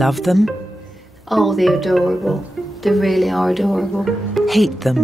Love them, Oh, they're adorable. They really are adorable. hate them,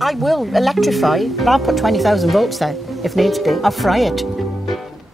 I will electrify, I'll put 20,000 volts there if needs be. I'll fry it.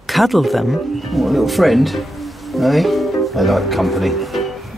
cuddle them, What, a little friend? Eh? They like company.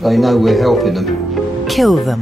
They know we're helping them. kill them.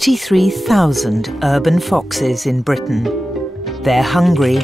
33,000 urban foxes in Britain. They're hungry.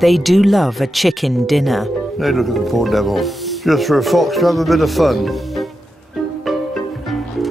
They do love a chicken dinner. They look at the poor devil. Just for a fox to have a bit of fun.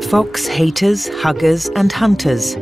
Fox haters, huggers, and hunters.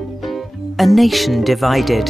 A nation divided.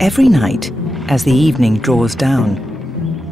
Every night, as the evening draws down,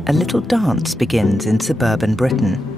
a little dance begins in suburban Britain.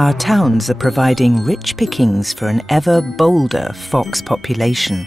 Our towns are providing rich pickings for an ever bolder fox population.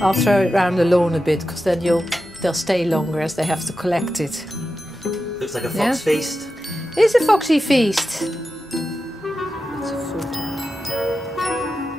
I'll throw it round the lawn a bit because then you'll they'll stay longer as they have to collect it. Looks like a fox Yeah. feast. It's a foxy feast. There's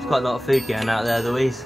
quite a lot of food going out there, Louise.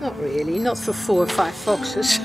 Not really, not for four or five foxes.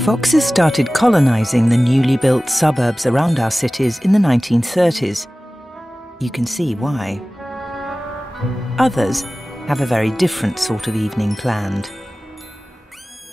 Foxes started colonising the newly built suburbs around our cities in the 1930s. You can see why. Others have a very different sort of evening planned.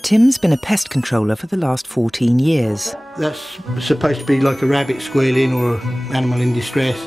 Tim's been a pest controller for the last 14 years. That's supposed to be like a rabbit squealing or an animal in distress,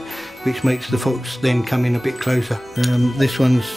which makes the fox then come in a bit closer. Um, this one's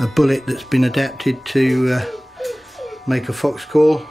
a bullet that's been adapted to uh, make a fox call.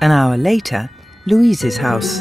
An hour later, Louise's house.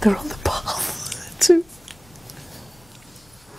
They're on the path too.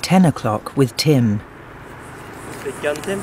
10 o'clock with Tim. Big gun, Tim.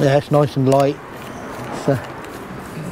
Yeah, it's nice and light. It's a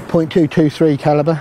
.223 calibre.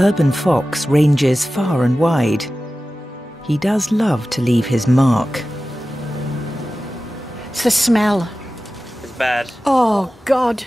Urban fox ranges far and wide. He does love to leave his mark. It's the smell. It's bad. Oh, God.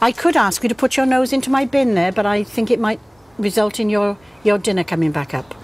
I could ask you to put your nose into my bin there, but I think it might result in your, your dinner coming back up.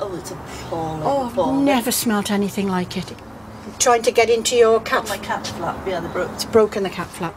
Oh, it's appalling. Oh, I've never smelt anything like it. I'm Trying to get into your cat. My cat flap, yeah, the broke. It's broken the cat flap.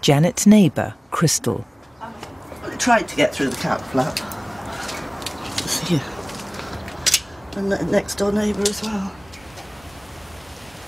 Janet's neighbour, Crystal. I tried to get through the cat flap. It's here. And the next door neighbour as well.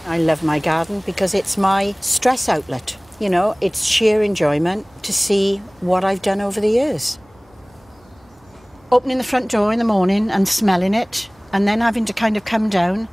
I love my garden because it's my stress outlet. You know, it's sheer enjoyment to see what I've done over the years. Opening the front door in the morning and smelling it, and then having to kind of come down,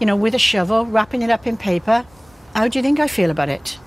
you know, with a shovel, wrapping it up in paper. How do you think I feel about it?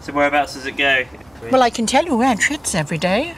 So whereabouts does it go? Well, I can tell you where it shits every day.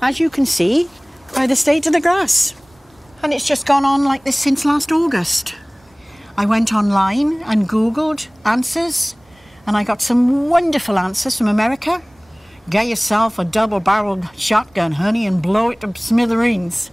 As you can see, by the state of the grass. And it's just gone on like this since last August. I went online and Googled answers, and I got some wonderful answers from America. Get yourself a double barreled shotgun, honey, and blow it to smithereens.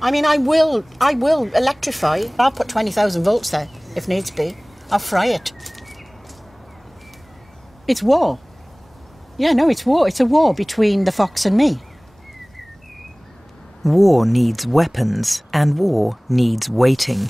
I mean, I will, I will electrify. I'll put 20,000 volts there if needs be. I'll fry it. It's war. Yeah, no, it's war. It's a war between the fox and me. War needs weapons, and war needs waiting.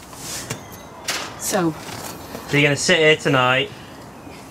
So, So you're going to sit here tonight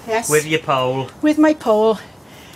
yes, with your pole. with my pole,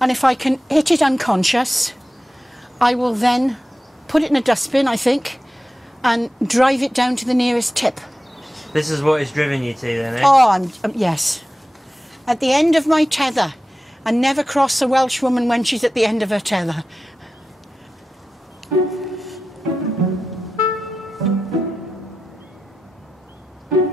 and if I can hit it unconscious, I will then put it in a dustbin, I think, and drive it down to the nearest tip. This is what it's driven you to then, eh? Oh, I'm, um, yes. At the end of my tether, and never cross a Welsh woman when she's at the end of her tether.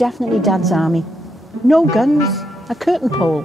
Definitely Dad's army. No guns, a curtain pole.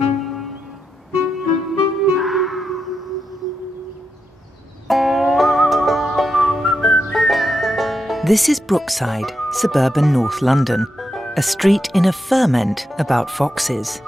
This is Brookside, suburban North London, a street in a ferment about foxes.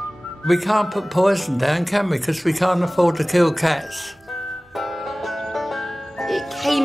We can't put poison down, can we? Because we can't afford to kill cats.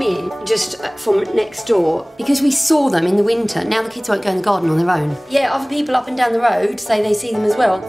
It came in just from next door because we saw them in the winter. Now the kids won't go in the garden on their own. Yeah, other people up and down the road say they see them as well.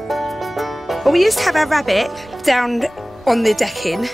Well, we used to have our rabbit down on the decking,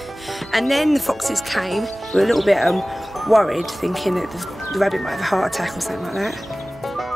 and then the foxes came. We were a little bit um, worried, thinking that the, the rabbit might have a heart attack or something like that.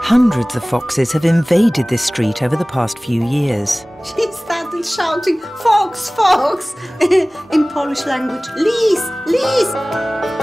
Hundreds of foxes have invaded this street over the past few years. She started shouting, Fox, Fox, in Polish language, Lis, Lis.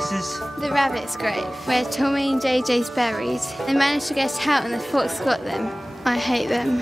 This is The rabbit's grave, where Tommy and JJ's buried. They managed to get out and the fox got them. I hate them.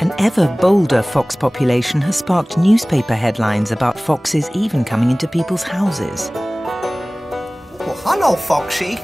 An ever bolder fox population has sparked newspaper headlines about foxes even coming into people's houses. Well, hello, Foxy.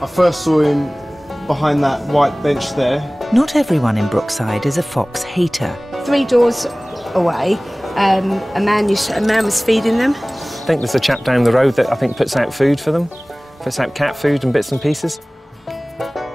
I first saw him behind that white bench there. Not everyone in Brookside is a fox hater. Three doors away, um, a man used to, a man was feeding them. I think there's a chap down the road that I think puts out food for them, puts out cat food and bits and pieces.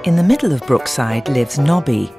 In the middle of Brookside lives Nobby.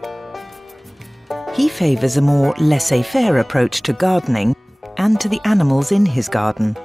He favours a more laissez-faire approach to gardening and to the animals in his garden.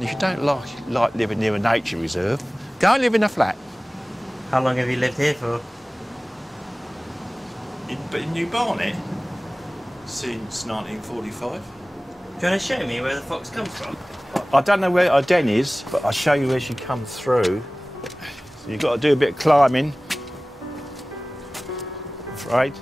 If you don't like, like living near a nature reserve, go and live in a flat. How long have you lived here for? In, in New Barnet? Since 1945. Do you want to show me where the fox comes from? I don't know where our den is, but I'll show you where she comes through. So you've got to do a bit of climbing. Right.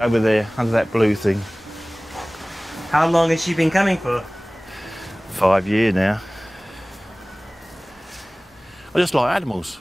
Over there, under that blue thing. How long has she been coming for? Five year now. I just like animals.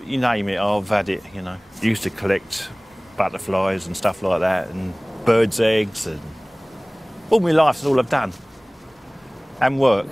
You name it, I've had it, you know. Used to collect butterflies and stuff like that, and birds' eggs, and all my life is all I've done. And work.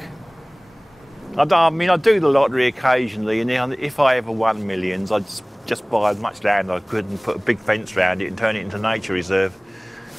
I, I mean, I do the lottery occasionally, and if I ever won millions, I'd just, just buy as much land as I could and put a big fence around it and turn it into nature reserve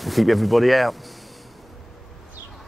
and keep everybody out.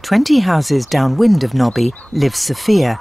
20 houses downwind of Nobby lives Sophia.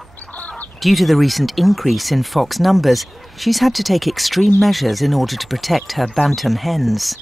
Due to the recent increase in fox numbers, she's had to take extreme measures in order to protect her bantam hens.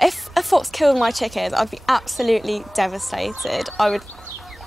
If a fox killed my chickens, I'd be absolutely devastated. I would,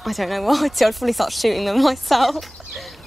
I don't know what I'd do, I'd probably start shooting them myself.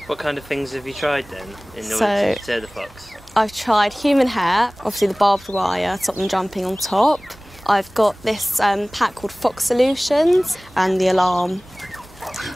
What kind of things have you tried then in order So- to deter the fox? I've tried human hair, obviously the barbed wire, stop them jumping on top. I've got this um, pack called Fox Solutions and the alarm.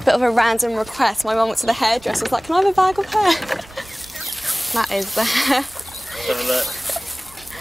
Bit of a random request. My mum went to the hairdresser, was like, can I have a bag of hair? that is the hair.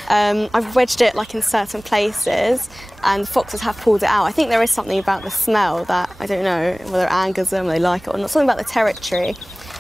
Have a look. Um, I've wedged it like in certain places and foxes have pulled it out. I think there is something about the smell that, I don't know whether it angers them or they like it or not, something about the territory.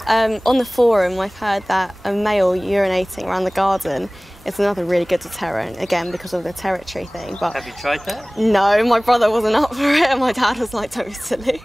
Um, on the forum, I've heard that a male urinating around the garden is another really good deterrent, again, because of the territory thing. But Have you tried that? no, my brother wasn't up for it, and my dad was like, don't be silly.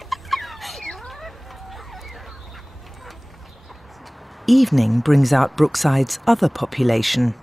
Evening brings out Brookside's other population.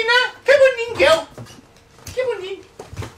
This is Fox for. Come on in, girl. Come on in.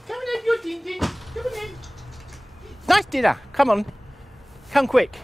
Come and have your din din. Come on in. Nice dinner. Come on. Come quick.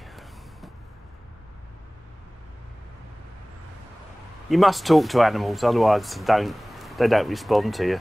You must talk to animals, otherwise they don't they don't respond to you.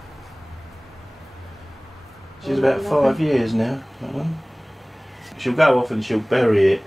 She's about five years now. She'll go off and she'll bury it.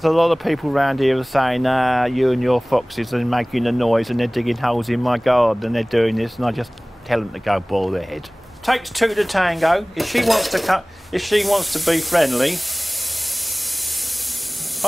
There's a lot of people around here are saying, ah, you and your foxes are making a noise and they're digging holes in my garden and they're doing this, and I just tell them to go boil their head. Takes two to tango. If she wants to cut, if she wants to be friendly,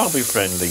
I'll be friendly.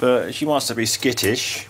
But if she wants to be skittish,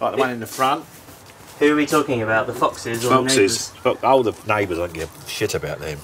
like the one in the front. Who are we talking about? The foxes or the Foxes. neighbours? Fo- Oh, the neighbours, I don't give a shit about them.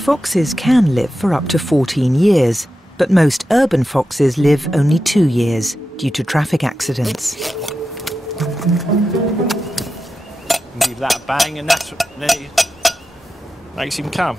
Foxes can live for up to 14 years, but most urban foxes live only two years due to traffic accidents. Give that a bang, and that's it makes him come.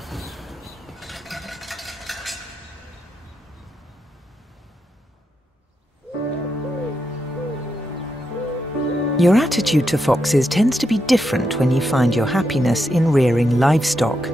Your attitude to foxes tends to be different when you find your happiness in rearing livestock.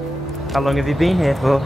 How long have you been here for?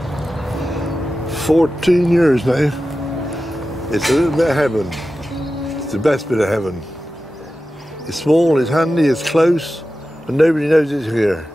14 years now. It's a little bit of heaven. It's the best bit of heaven. It's small, it's handy, it's close, and nobody knows it's here.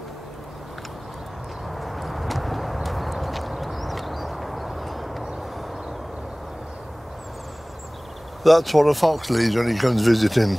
That's what a fox leaves when he comes visiting.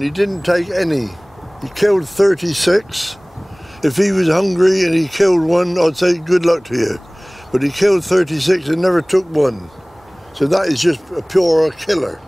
And he didn't take any. He killed 36. If he was hungry and he killed one, I'd say good luck to you. But he killed 36 and never took one. So that is just a pure killer.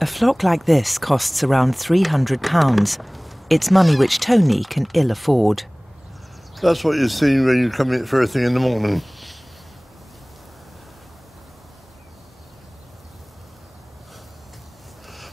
A flock like this costs around £300. It's money which Tony can ill afford. That's what you see when you come in first thing in the morning.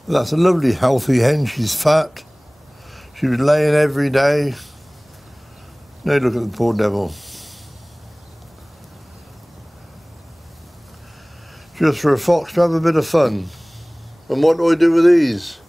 That's a lovely healthy hen. She's fat. She was laying every day. Now look at the poor devil. Just for a fox to have a bit of fun. And what do I do with these?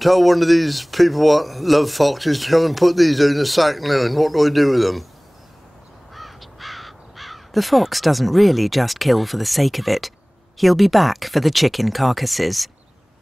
Tell one of these people what love foxes to come and put these in a sack now, and what do I do with them? The fox doesn't really just kill for the sake of it. He'll be back for the chicken carcasses.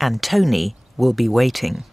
And Tony will be waiting.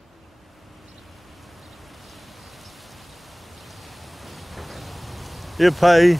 He'll pay.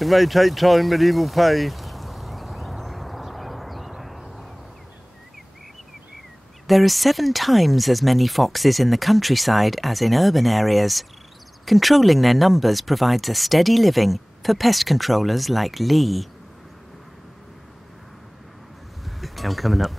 It may take time, but he will pay. There are seven times as many foxes in the countryside as in urban areas. Controlling their numbers provides a steady living for pest controllers like Lee. I'm coming up.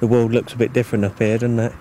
The world looks a bit different up here, doesn't it?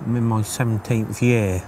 I'm in my 17th year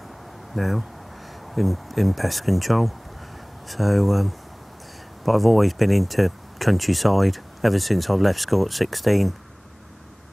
now in, in pest control. So, um, but I've always been into countryside ever since I left school at 16.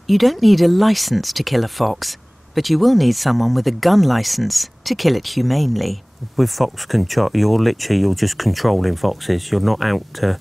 You don't need a license to kill a fox, but you will need someone with a gun license to kill it humanely. With fox control, you're literally you're just controlling foxes. You're not out to,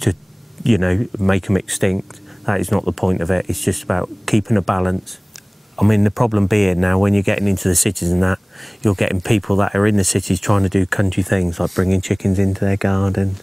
to, you know, make them extinct. That is not the point of it. It's just about keeping a balance. I mean, the problem being now when you're getting into the cities and that, you're getting people that are in the cities trying to do country things like bringing chickens into their garden,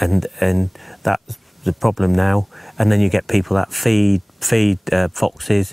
and and that's the problem now. And then you get people that feed feed uh, foxes,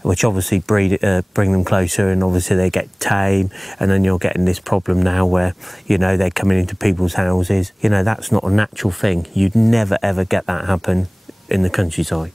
which obviously breed uh, bring them closer, and obviously they get tame. And then you're getting this problem now where you know they're coming into people's houses. You know that's not a natural thing. You'd never ever get that happen in the countryside.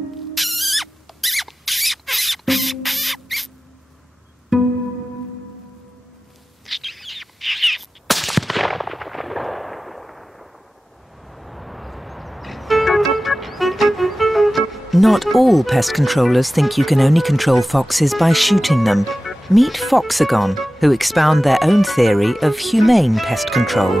Not all pest controllers think you can only control foxes by shooting them. Meet Foxagon, who expound their own theory of humane pest control.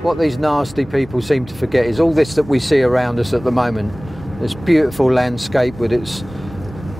What these nasty people seem to forget is all this that we see around us at the moment. This beautiful landscape with its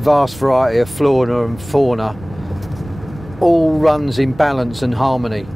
vast variety of flora and fauna all runs in balance and harmony.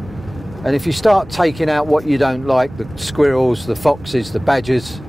And if you start taking out what you don't like, the squirrels, the foxes, the badgers,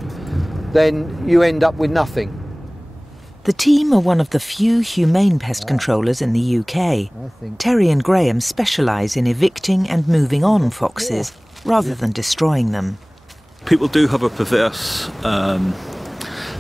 then you end up with nothing. The team are one of the few humane pest controllers in the UK. Terry and Graham specialise in evicting and moving on foxes rather than destroying them. People do have a perverse um,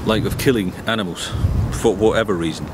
like of killing animals for whatever reason,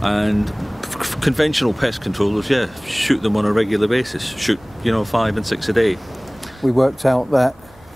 and f- conventional pest controllers, yeah, shoot them on a regular basis. Shoot, you know, five and six a day. We worked out that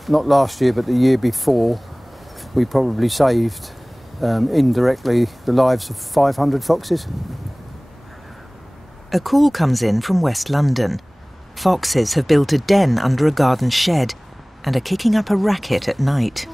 not last year but the year before, we probably saved um, indirectly the lives of 500 foxes. A call comes in from West London. Foxes have built a den under a garden shed and are kicking up a racket at night.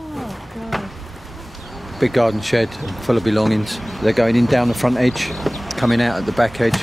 big garden shed full of belongings. They're going in down the front edge, coming out at the back edge.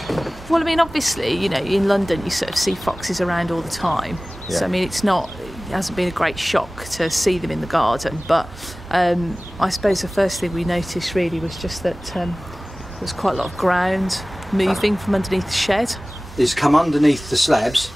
Well, I mean, obviously, you know, in London you sort of see foxes around all the time. So, I mean, it's not, it hasn't been a great shock to see them in the garden. But um, I suppose the first thing we noticed really was just that um, there was quite a lot of ground moving from underneath the shed. He's come underneath the slabs,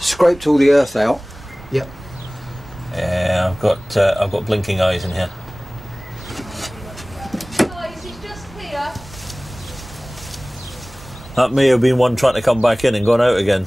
scraped all the earth out. Yep. Yeah, I've got uh, I've got blinking eyes in here. That may have been one trying to come back in and gone out again.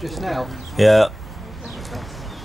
What, just now? Yeah.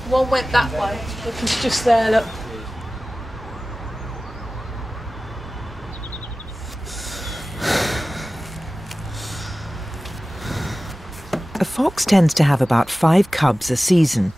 One went that way. Look, it's just there, look. A fox tends to have about five cubs a season.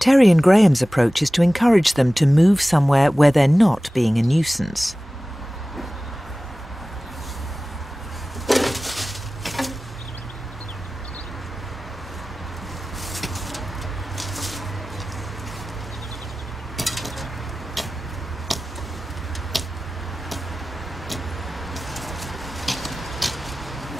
Terry and Graham's approach is to encourage them to move somewhere where they're not being a nuisance.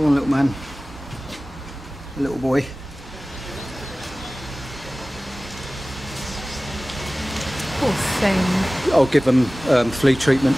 Come on, little man. Little boy. Poor thing. I'll give them um, flea treatment.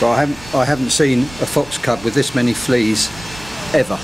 But I haven't, I haven't seen a fox cub with this many fleas ever.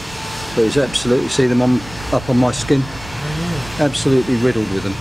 But it's absolutely, see them on, up on my skin? Absolutely riddled with them.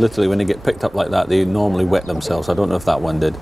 Literally, when they get picked up like that, they normally wet themselves. I don't know if that one did.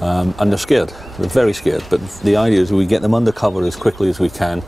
Um, and they're scared. They're very scared. But the idea is we get them under cover as quickly as we can.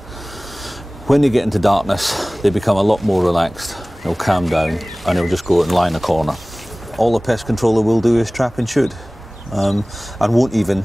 When they get into darkness, they become a lot more relaxed. They'll calm down and they'll just go and lie in a corner. All the pest controller will do is trap and shoot, um, and won't even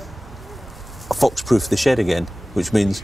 fox-proof the shed again, which means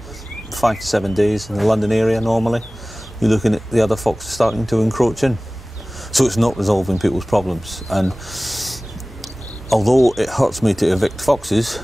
five to seven days in the London area normally. You're looking at the other foxes starting to encroach in. So it's not resolving people's problems. And although it hurts me to evict foxes,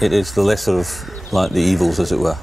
it is the lesser of like the evils, as it were.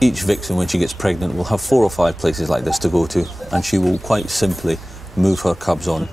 Each vixen, when she gets pregnant, will have four or five places like this to go to, and she will quite simply move her cubs on.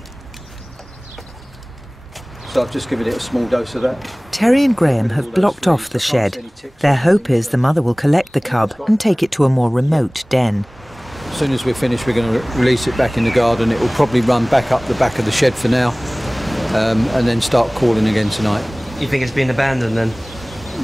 So I've just given it a small dose of that. Terry and Graham have blocked off the shed. Their hope is the mother will collect the cub and take it to a more remote den. As soon as we're finished, we're going to release it back in the garden. It will probably run back up the back of the shed for now, um, and then start calling again tonight. You think it's been abandoned then?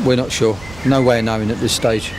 We're not sure. No way of knowing at this stage.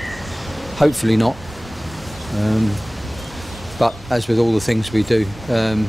Hopefully not. Um, but as with all the things we do, um,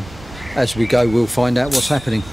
as we go, we'll find out what's happening.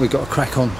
We've got to crack on.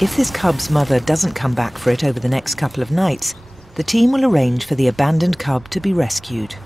If this cub's mother doesn't come back for it over the next couple of nights, the team will arrange for the abandoned cub to be rescued.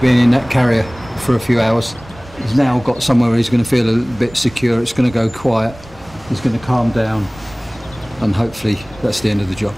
Being in that carrier for a few hours, he's now got somewhere where he's going to feel a little bit secure. It's going to go quiet. He's going to calm down, and hopefully that's the end of the job.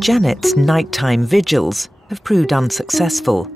Janet's nighttime vigils have proved unsuccessful.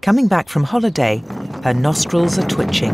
Coming back from holiday, her nostrils are twitching.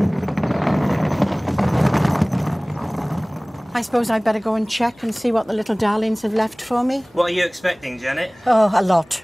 I suppose I'd better go and check and see what the little darlings have left for me. What are you expecting, Janet? Oh, a lot.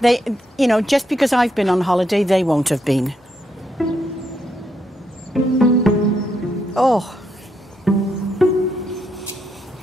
They, you know, just because I've been on holiday, they won't have been. Oh.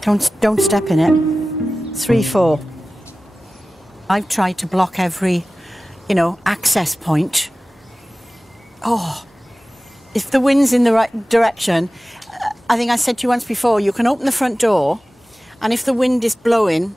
Don't, don't step in it. Three, four. I've tried to block every, you know, access point. Oh. If the wind's in the right direction, uh, I think I said to you once before, you can open the front door, and if the wind is blowing,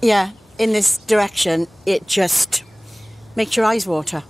yeah, in this direction, it just makes your eyes water.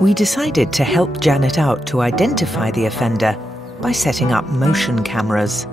We decided to help Janet out to identify the offender by setting up motion cameras.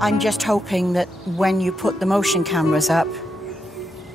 I'm just hoping that when you put the motion cameras up,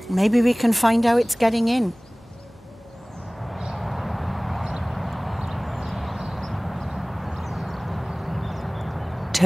maybe we can find out it's getting in.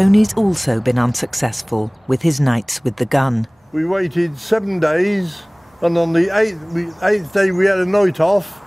Tony's also been unsuccessful with his nights with the gun. We waited seven days, and on the eighth, we, eighth day we had a night off,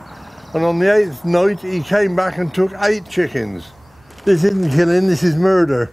and on the eighth night he came back and took eight chickens. This isn't killing, this is murder.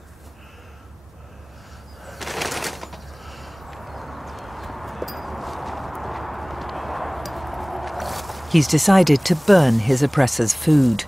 He's decided to burn his oppressor's food.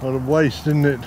What a waste, isn't it?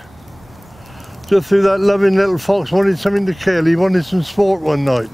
Just through that loving little fox wanted something to kill. He wanted some sport one night.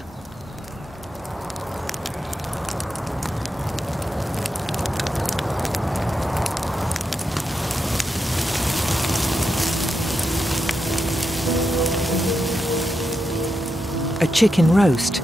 A chicken roast,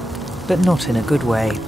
but not in a good way.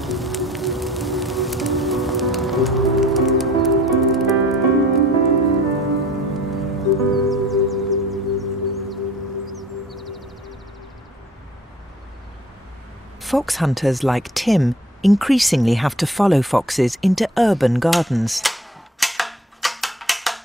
Fox hunters like Tim increasingly have to follow foxes into urban gardens.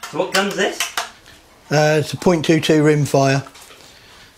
So what gun's this? Uh, it's a .22 rimfire.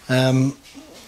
Um,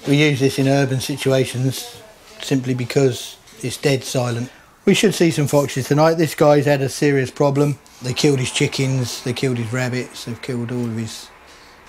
we use this in urban situations simply because it's dead silent. We should see some foxes tonight. This guy's had a serious problem. They killed his chickens, they killed his rabbits, they've killed all of his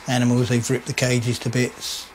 animals, they've ripped the cages to bits.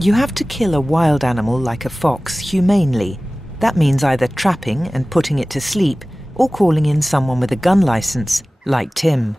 You have to kill a wild animal like a fox humanely. That means either trapping and putting it to sleep or calling in someone with a gun license, like Tim.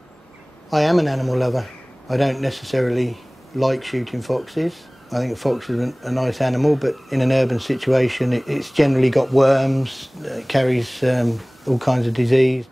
I am an animal lover. I don't necessarily like shooting foxes. I think a fox is a, nice animal, but in an urban situation, it's generally got worms, it carries um, all kinds of disease.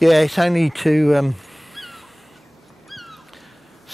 Yeah, it's only to um,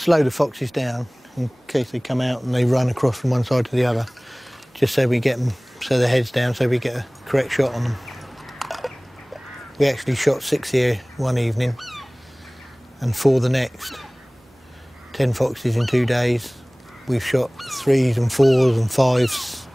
slow the foxes down in case they come out and they run across from one side to the other, just so we get them, so their heads down, so we get a correct shot on them. We actually shot six here one evening and four the next. Ten foxes in two days. We've shot threes and fours and fives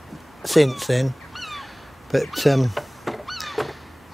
since then. But um,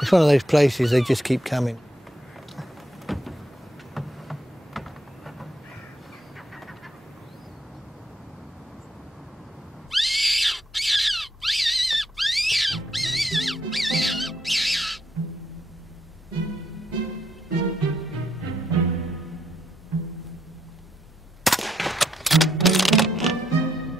it's one of those places they just keep coming.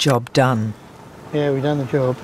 Job done. Yeah, we've done the job.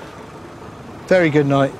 Very good night.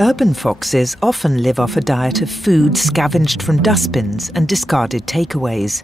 Urban foxes often live off a diet of food scavenged from dustbins and discarded takeaways.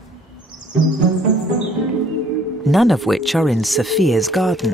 None of which are in Sophia's garden.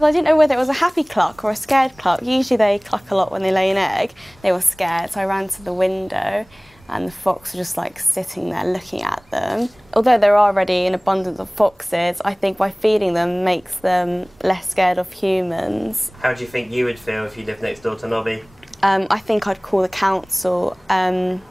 I didn't know whether it was a happy cluck or a scared cluck. Usually they cluck a lot when they lay an egg. They were scared, so I ran to the window and the fox was just like sitting there looking at them. Although there are already an abundance of foxes, I think by feeding them makes them less scared of humans. How do you think you would feel if you lived next door to Nobby? Um, I think I'd call the council. Um,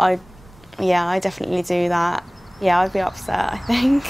I, yeah, I definitely do that. Yeah, I'd be upset. I think.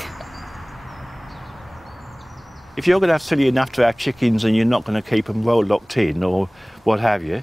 If you're going to have silly enough to have chickens and you're not going to keep them well locked in or what have you,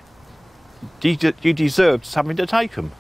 you, you deserve something to take them.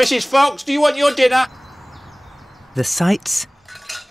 Mrs. Fox, do you want your dinner? The sights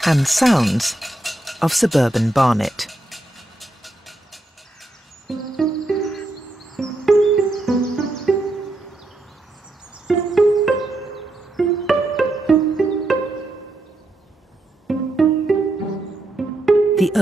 and sounds of suburban Barnet.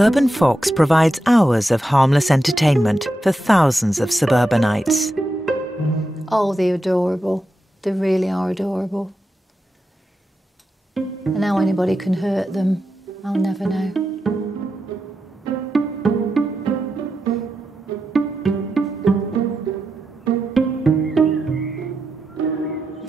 Suburban Fox provides hours of harmless entertainment for thousands of suburbanites. Oh, they're adorable. They really are adorable. And now anybody can hurt them, I'll never know.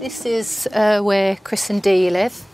This is uh, where Chris and Dee live,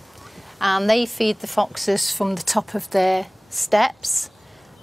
and they feed the foxes from the top of their steps.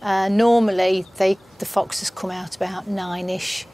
Uh, normally, they, the foxes come out about nine-ish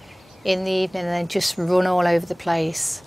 in the evening and then just run all over the place.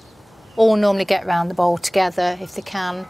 All normally get round the bowl together if they can.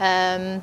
Um,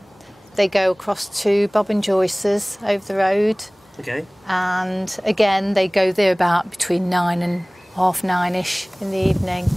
they go across to Bob and Joyce's over the road, Okay. and again they go there about between nine and half nine-ish in the evening,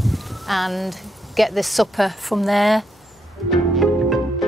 and get their supper from there.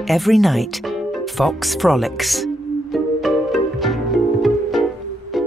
Every night, Fox frolics.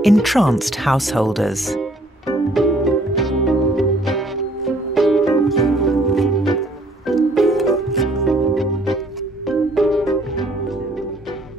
Entranced householders.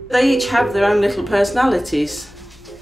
They each have their own little personalities.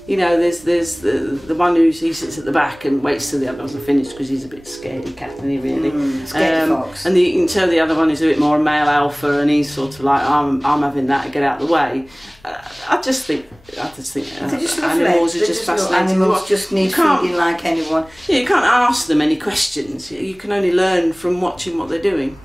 You know, there's there's the, the one who he sits at the back and waits till the other ones are finished because he's a bit scaredy cat, isn't he really? Mm, scaredy fox. And the, you can tell the other one is a bit more male alpha, and he's sort of like, I'm I'm having that, get out of the way. Uh, I just think I just think uh, just animals lovely. are They're just fascinating. Animals What- just need you can't- feeding like anyone. Yeah, you can't ask them any questions. You can only learn from watching what they're doing.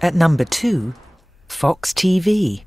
At number two, Fox TV.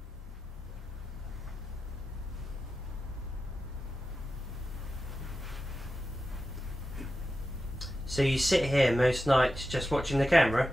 So you sit here most nights just watching the camera?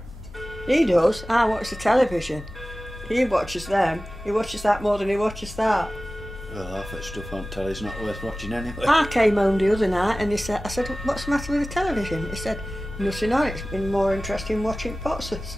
He does. I watch the television. He watches them. He watches that more than he watches that. Well, half that stuff on telly's not worth watching anyway. I came home the other night and he said, I said, what's the matter with the television? He said, nothing on it. It's been more interesting watching boxers.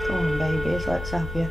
Come on, babies, let's have you.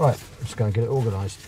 Right, let's go and get it organised.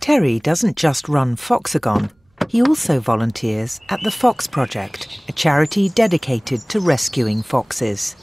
Terry doesn't just run Foxagon, he also volunteers at the Fox Project, a charity dedicated to rescuing foxes.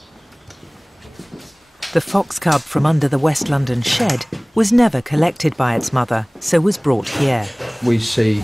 The fox cub from under the West London shed was never collected by its mother, so was brought here. We see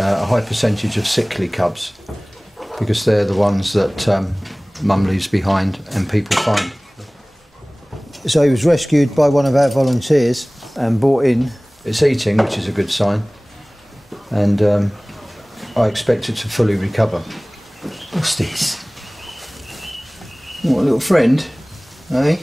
uh, a high percentage of sickly cubs because they're the ones that um, mum leaves behind and people find. So he was rescued by one of our volunteers and brought in. It's eating, which is a good sign, and um, I expect it to fully recover. What's this? What a little friend, eh?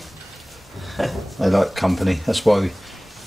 they like company. That's why we,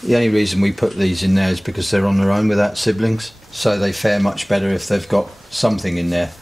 the only reason we put these in there is because they're on their own without siblings. So they fare much better if they've got something in there.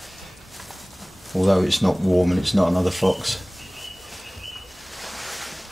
Although it's not warm and it's not another fox.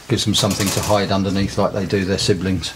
Gives them something to hide underneath like they do their siblings.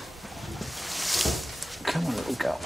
Come on, little girl.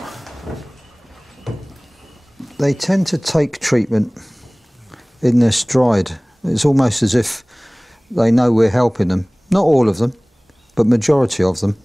They tend to take treatment in their stride. It's almost as if they know we're helping them. Not all of them, but majority of them.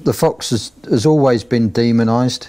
The fox has, has always been demonised.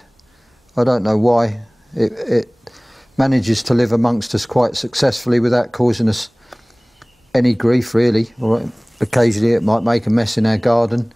I don't know why. It, it manages to live amongst us quite successfully without causing us any grief, really. Or occasionally it might make a mess in our garden.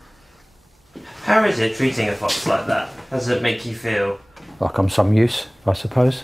How is it treating a fox like that? How does it make you feel? Like I'm some use, I suppose.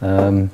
Um,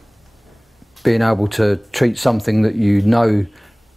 being able to treat something that you know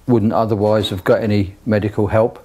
wouldn't otherwise have got any medical help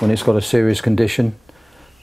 when it's got a serious condition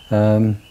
um,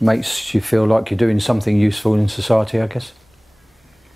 makes you feel like you're doing something useful in society, I guess.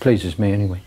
Pleases me anyway.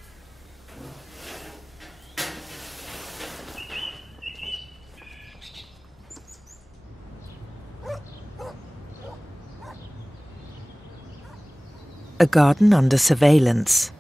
A garden under surveillance.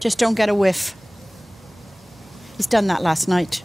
Just don't get a whiff. He's done that last night.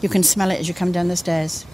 You can smell it as you come down the stairs.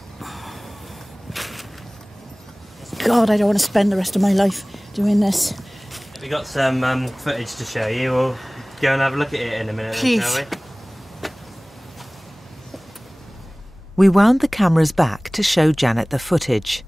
God, I don't want to spend the rest of my life doing this. We got some um, footage to show you. We'll go and have a look at it in a minute, then, Please. shall we? We wound the cameras back to show Janet the footage.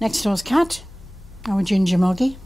Next door's cat, our ginger moggy.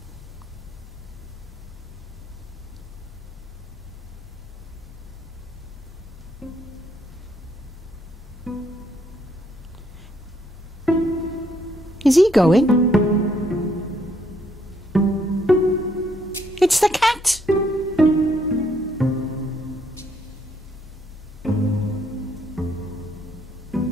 Is he going? It's the cat!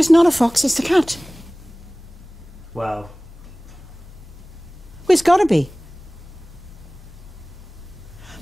So it's not a fox, it's the cat. Well, Well, it's got to be.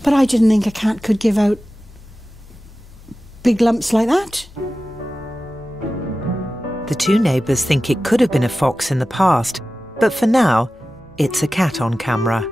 But I didn't think a cat could give out big lumps like that. The two neighbours think it could have been a fox in the past, but for now, it's a cat on camera.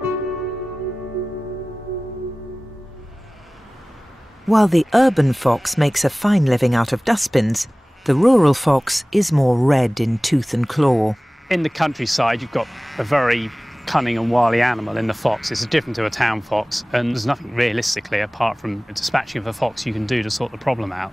While the urban fox makes a fine living out of dustbins, the rural fox is more red in tooth and claw. In the countryside, you've got a very cunning and wily animal in the fox. It's different to a town fox, and there's nothing realistically apart from dispatching of a fox you can do to sort the problem out.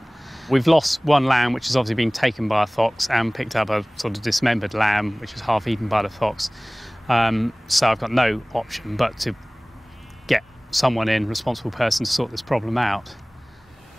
We've lost one lamb, which has obviously been taken by a fox, and picked up a sort of dismembered lamb, which was half eaten by the fox. Um, so I've got no option but to get someone in, responsible person, to sort this problem out.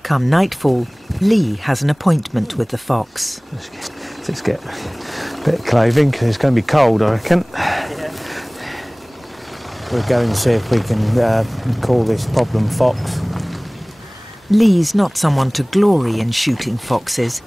Come nightfall, Lee has an appointment with the fox. Let's get a bit of clothing because it's going to be cold, I reckon. We'll go and see if we can uh, call this problem fox. Lee's not someone to glory in shooting foxes.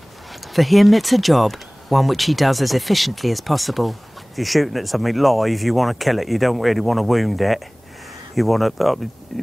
For him, it's a job, one which he does as efficiently as possible. If you're shooting at something live, you want to kill it. You don't really want to wound it. You want to uh,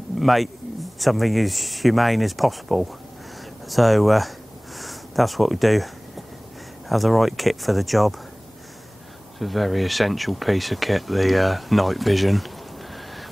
make something as humane as possible. So uh, that's what we do. Have the right kit for the job. It's a very essential piece of kit, the uh, night vision.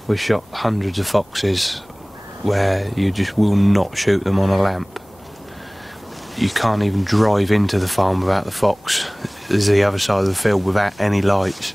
We shot hundreds of foxes where you just will not shoot them on a lamp. You can't even drive into the farm without the fox. There's the other side of the field without any lights.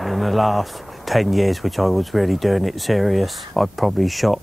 And in the last 10 years, which I was really doing it serious, I probably shot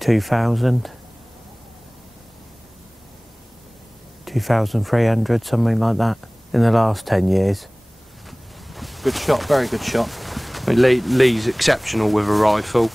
2,000, 2,300, something like that, in the last 10 years. Good shot, very good shot. I mean, Lee, Lee's exceptional with a rifle.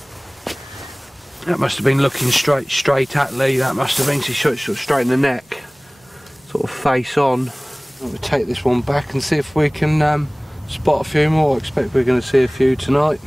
That must have been looking straight straight at Lee. That must have been he shot sort of straight in the neck, sort of face on. We'll take this one back and see if we can um, spot a few more. I expect we're going to see a few tonight.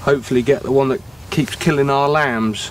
Hopefully, get the one that keeps killing our lambs.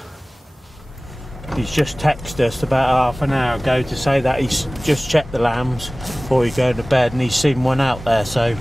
He's just texted us about half an hour ago to say that he's just checked the lambs before he go to bed and he's seen one out there. So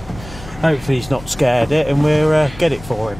hopefully he's not scared it and we'll uh, get it for him.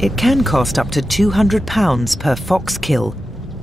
It can cost up to £200 per fox kill,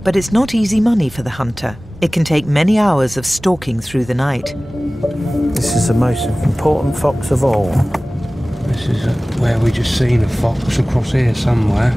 but it's not easy money for the hunter. It can take many hours of stalking through the night. This is the most important fox of all. This is uh, where we just seen a fox across here somewhere.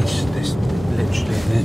This, this literally, the,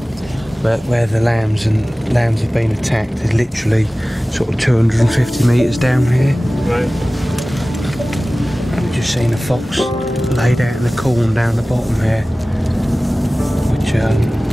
where, where the lambs and lambs have been attacked is literally sort of 250 metres down here. Right. And we've just seen a fox laid out in the corn down the bottom here, which um,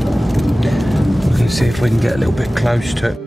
to see if we can get a little bit close to it.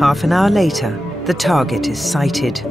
Half an hour later, the target is sighted.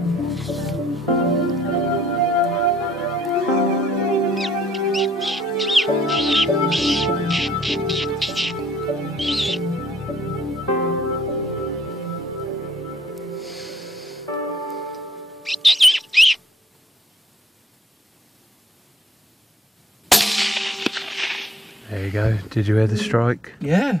There you go. Did you hear the strike? Yeah.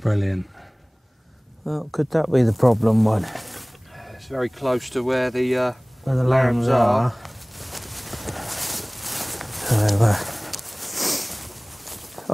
Brilliant. Well, could that be the problem one? It's very close to where the, uh, Where the lambs are. So, uh,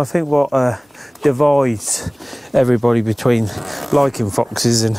I think what uh, divides everybody between liking foxes and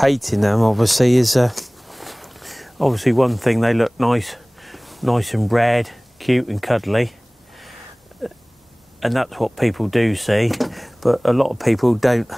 hating them, obviously, is uh, obviously one thing they look nice, nice and red, cute and cuddly. And that's what people do see. But a lot of people don't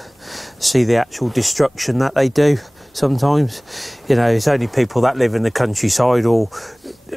see the actual destruction that they do sometimes. You know, it's only people that live in the countryside or,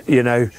you know,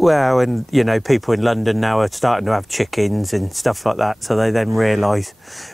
well, and you know, people in London now are starting to have chickens and stuff like that, so they then realise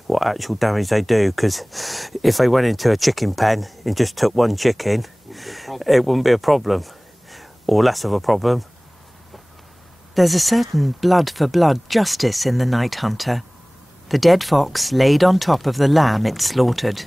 what actual damage they do. Because if they went into a chicken pen and just took one chicken, it wouldn't be a problem, or less of a problem. There's a certain blood for blood justice in the night hunter. The dead fox laid on top of the lamb it slaughtered.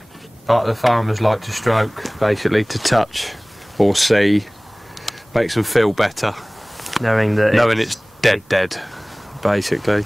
Like the farmers like to stroke, basically to touch or see, makes them feel better. Knowing that Knowing it's dead, dead, basically.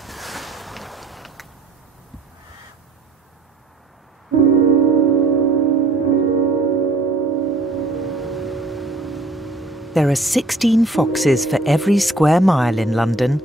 There are 16 foxes for every square mile in London.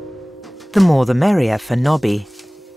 The more the merrier for Nobby.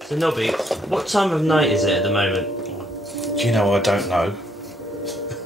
So Nobby, what time of night is it at the moment? Do you know, I don't know.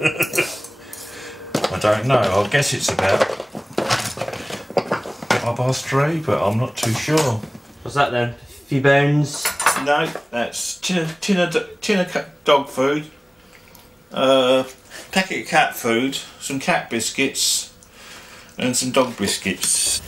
I don't know. I guess it's about half past three, but I'm not too sure. What's that then? Few bones? No, that's tin of, tin of, tin of dog food, uh, packet of cat food, some cat biscuits, and some dog biscuits.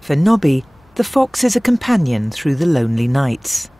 For Nobby, the fox is a companion through the lonely nights.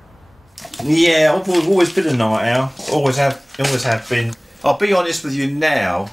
Yeah, I've always been a night owl. Always have, always have been. I'll be honest with you now.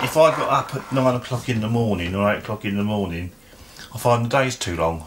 If I got up at nine o'clock in the morning or eight o'clock in the morning, I find the day's too long.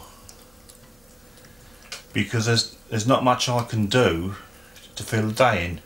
Because there's there's not much I can do to fill the day in.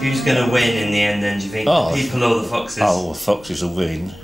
Who's going to win in the end then, do you think? Oh. The people or the foxes? Oh, the foxes will win.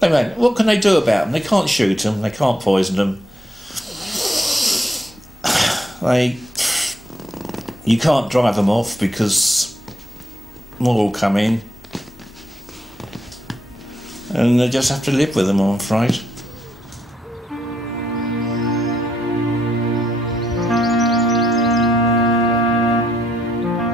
Hey man, what can they do about them? They can't shoot them. They can't poison them. They, you can't drive them off because more will come in, and they just have to live with them. I'm afraid.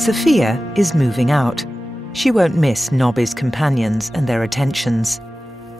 Sophia is moving out. She won't miss Nobby's companions and their attentions.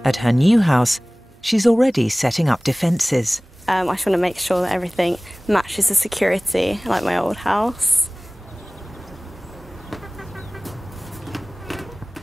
At her new house, she's already setting up defences. Um, I just want to make sure that everything matches the security, like my old house.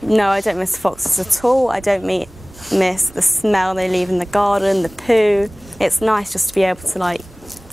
No, I don't miss foxes at all. I don't meet, miss the smell they leave in the garden, the poo. It's nice just to be able to like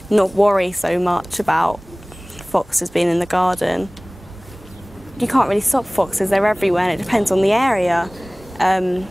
not worry so much about foxes being in the garden. You can't really stop foxes, they're everywhere and it depends on the area. Um,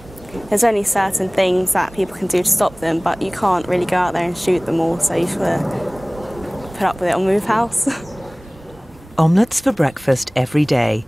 there's only certain things that people can do to stop them, but you can't really go out there and shoot them all, so you just got to put up with it or move house. Omelettes for breakfast every day.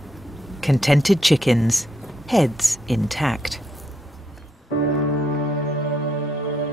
Contented chickens, heads intact.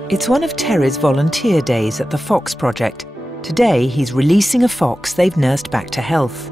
It's one of Terry's volunteer days at the Fox Project. Today, he's releasing a fox they've nursed back to health.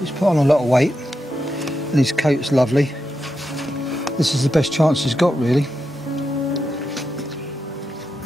He's put on a lot of weight and his coat's lovely. This is the best chance he's got, really.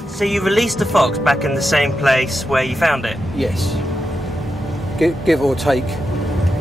So you released the fox back in the same place where you found it? Yes. Give, give or take.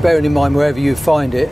Bearing in mind wherever you find it,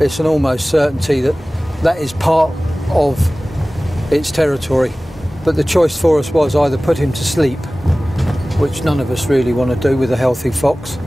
it's an almost certainty that that is part of its territory. But the choice for us was either put him to sleep, which none of us really want to do with a healthy fox,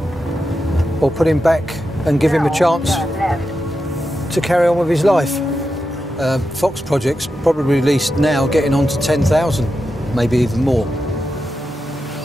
or put him back and give him a chance to carry on with his life. Um, Fox projects probably released now getting on to 10,000, maybe even more.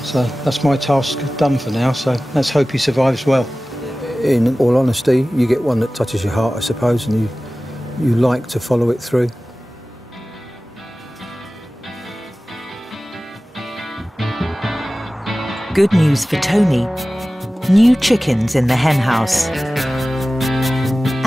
So that's my task done for now, so let's hope he survives well. In all honesty, you get one that touches your heart, I suppose, and you, you like to follow it through. Good news for Tony. New chickens in the hen house.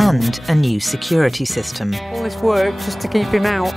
And a new security system. All this work just to keep him out.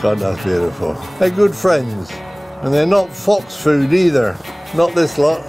God, that's beautiful. They're good friends. And they're not fox food either. Not this lot.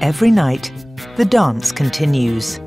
Every night, the dance continues.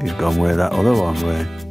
He's gone where that other one went.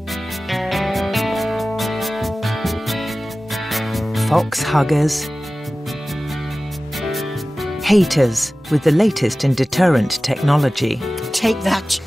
fox huggers, haters with the latest in deterrent technology. Take that.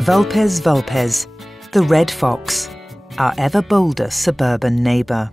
Vulpes vulpes, the red fox, our ever bolder suburban neighbour.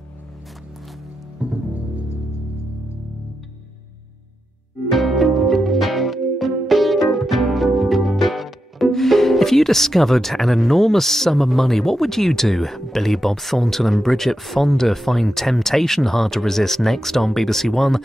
Discovered an enormous sum of money, what would you do? Billy Bob Thornton and Bridget Fonda find temptation hard to resist next on BBC One,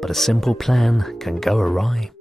but a simple plan can go awry.